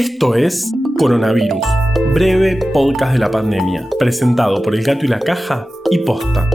Esto es Coronavirus, breve podcast de la pandemia, presentado por El Gato y la Caja y Posta.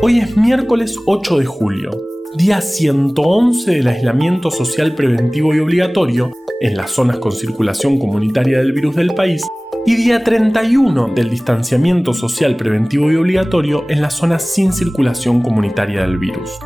Hoy es miércoles 8 de julio, día 111 del aislamiento social preventivo y obligatorio en las zonas con circulación comunitaria del virus del país y día 31 del distanciamiento social preventivo y obligatorio en las zonas sin circulación comunitaria del virus.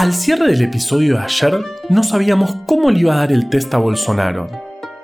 Al cierre del episodio de ayer, no sabíamos cómo le iba a dar el test a Bolsonaro.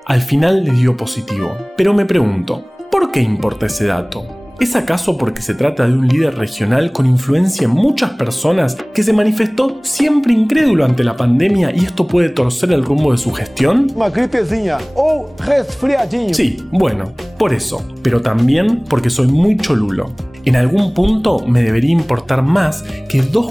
Al final le dio positivo, pero me pregunto, ¿por qué importa ese dato? ¿Es acaso porque se trata de un líder regional con influencia en muchas personas que se manifestó siempre incrédulo ante la pandemia y esto puede torcer el rumbo de su gestión? Una gripezinha o resfriadinho. Sí, bueno, por eso, pero también porque soy muy cholulo. En algún punto me debería importar más que dos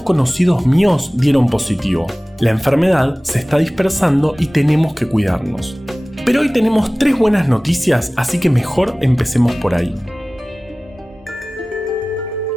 conocidos míos dieron positivo. La enfermedad se está dispersando y tenemos que cuidarnos. Pero hoy tenemos tres buenas noticias, así que mejor empecemos por ahí.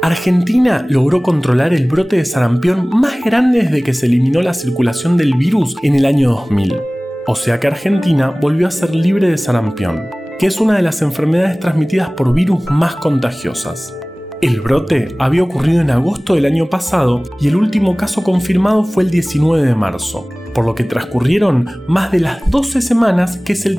Argentina logró controlar el brote de sarampión más grande desde que se eliminó la circulación del virus en el año 2000. O sea que Argentina volvió a ser libre de sarampión, que es una de las enfermedades transmitidas por virus más contagiosas. El brote había ocurrido en agosto del año pasado y el último caso confirmado fue el 19 de marzo, por lo que transcurrieron más de las 12 semanas que es el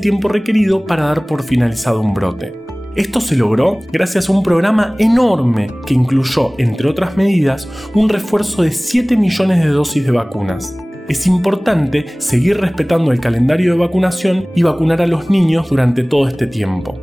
tiempo requerido para dar por finalizado un brote. Esto se logró gracias a un programa enorme que incluyó, entre otras medidas, un refuerzo de 7 millones de dosis de vacunas. Es importante seguir respetando el calendario de vacunación y vacunar a los niños durante todo este tiempo.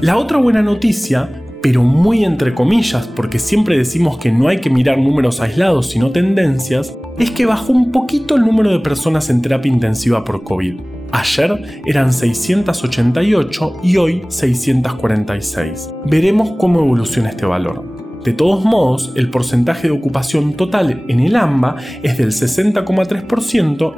La otra buena noticia pero muy entre comillas, porque siempre decimos que no hay que mirar números aislados sino tendencias, es que bajó un poquito el número de personas en terapia intensiva por COVID. Ayer eran 688 y hoy 646. Veremos cómo evoluciona este valor. De todos modos, el porcentaje de ocupación total en el AMBA es del 60,3%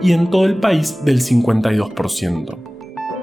y en todo el país del 52%.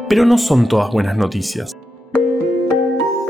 Pero no son todas buenas noticias.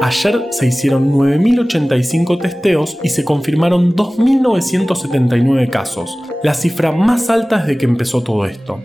Ayer se hicieron 9.085 testeos y se confirmaron 2.979 casos, la cifra más alta desde que empezó todo esto.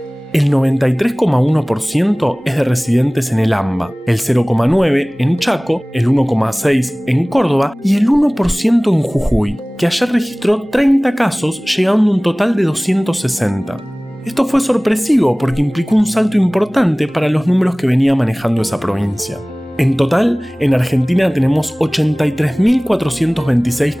El 93,1% es de residentes en el AMBA, el 0,9% en Chaco, el 1,6% en Córdoba y el 1% en Jujuy, que ayer registró 30 casos llegando a un total de 260. Esto fue sorpresivo porque implicó un salto importante para los números que venía manejando esa provincia. En total, en Argentina tenemos 83.426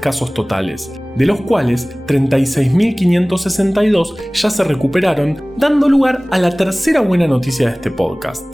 casos totales, de los cuales 36.562 ya se recuperaron, dando lugar a la tercera buena noticia de este podcast.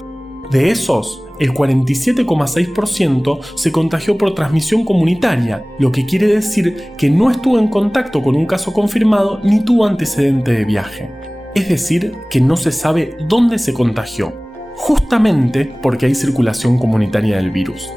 De esos, el 47,6% se contagió por transmisión comunitaria, lo que quiere decir que no estuvo en contacto con un caso confirmado ni tuvo antecedente de viaje. Es decir, que no se sabe dónde se contagió, justamente porque hay circulación comunitaria del virus.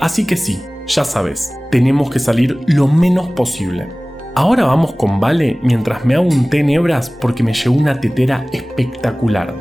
Así que sí, ya sabes, tenemos que salir lo menos posible. Ahora vamos con Vale mientras me hago un té en hebras porque me llegó una tetera espectacular.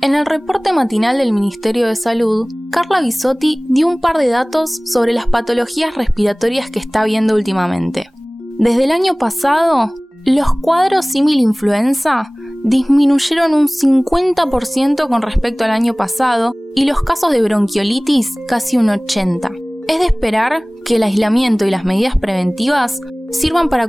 En el reporte matinal del Ministerio de Salud, Carla Bisotti dio un par de datos sobre las patologías respiratorias que está viendo últimamente. Desde el año pasado, los cuadros símil-influenza disminuyeron un 50% con respecto al año pasado y los casos de bronquiolitis casi un 80%. Es de esperar que el aislamiento y las medidas preventivas sirvan para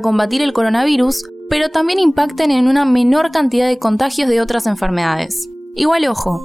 combatir el coronavirus, pero también impacten en una menor cantidad de contagios de otras enfermedades. Igual ojo,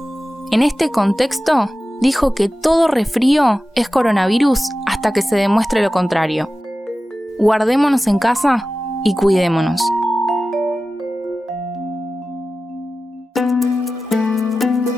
en este contexto dijo que todo resfrío es coronavirus hasta que se demuestre lo contrario. Guardémonos en casa y cuidémonos.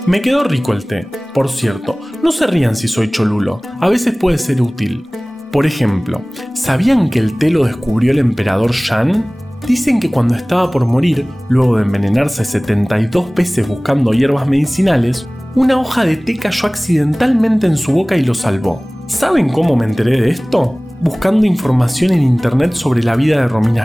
Me quedó rico el té. Por cierto, no se rían si soy cholulo, a veces puede ser útil. Por ejemplo, ¿sabían que el té lo descubrió el emperador Yan? Dicen que cuando estaba por morir, luego de envenenarse 72 veces buscando hierbas medicinales, una hoja de té cayó accidentalmente en su boca y lo salvó. ¿Saben cómo me enteré de esto? Buscando información en internet sobre la vida de Romina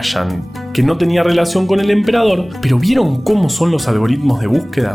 Yan, que no tenía relación con el emperador, pero ¿vieron cómo son los algoritmos de búsqueda?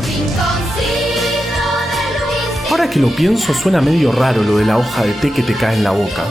Ahora que lo pienso suena medio raro lo de la hoja de té que te cae en la boca,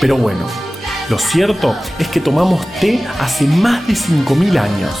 pero bueno, lo cierto es que tomamos té hace más de 5.000 años.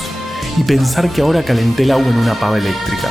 y pensar que ahora calenté el agua en una pava eléctrica.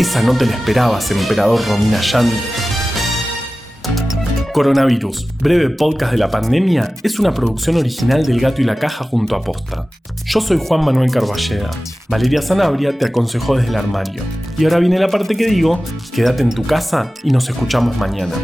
Esa no te la esperabas, emperador Romina Yan. Coronavirus, breve podcast de la pandemia, es una producción original del Gato y la Caja junto a Posta. Yo soy Juan Manuel Carballeda. Valeria Sanabria te aconsejó desde el armario. Y ahora viene la parte que digo, quédate en tu casa y nos escuchamos mañana.